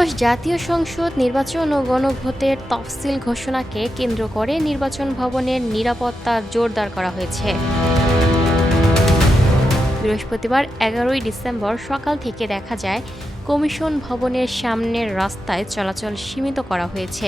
ত্রয়োদশ জাতীয় সংসদ নির্বাচন ও গণভোটের তফসিল ঘোষণাকে কেন্দ্র করে নির্বাচন ভবনের নিরাপত্তা জোরদার করা হয়েছে। বৃহস্পতিবার এগারোই ডিসেম্বর সকাল থেকে দেখা যায়, কমিশন ভবনের সামনের রাস্তায় চলাচল সীমিত করা হয়েছে।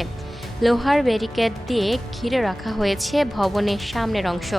লোহার ব্যারিকেড দিয়ে ঘিরে রাখা হয়েছে ভবনের সামনের অংশ।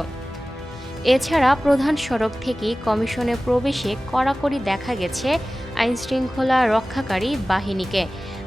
এছাড়া প্রধান সড়ক থেকে কমিশনে প্রবেশে কড়াকড়ি দেখা গেছে আইনশৃঙ্খলা রক্ষাকারী বাহিনীকে।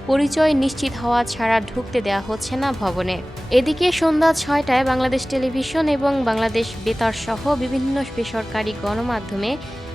পরিচয় নিশ্চিত হওয়া ছাড়া ঢুকতে দেওয়া হচ্ছে না ভবনে। এদিকে সন্ধ্যা ছয়টায় বাংলাদেশ টেলিভিশন এবং বাংলাদেশ বেতার সহ বিভিন্ন বেসরকারি গণমাধ্যমে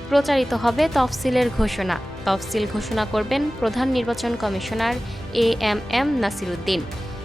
প্রচারিত হবে তফসিলের ঘোষণা। তফসিল ঘোষণা করবেন প্রধান নির্বাচন commissioner A M M Nasiruddin.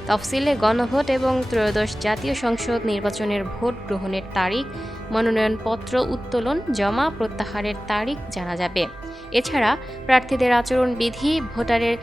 তফসিলে গণভোট এবং ত্রয়োদশ জাতীয় সংসদ নির্বাচনের ভোট গ্রহণের তারিখ, মনোনয়নপত্র উত্তোলন, জমা প্রত্যাহারের তারিখ জানা যাবে। এছাড়া প্রার্থীদের আচরণবিধি, ভোটারের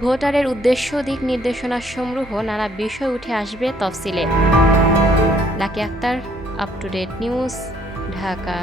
ভোটারের উদ্দেশ্য, দিক নির্দেশনা সমূহ নানা বিষয় উঠে আসবে তফসিলে। Lucky Akter up to date news Dhaka.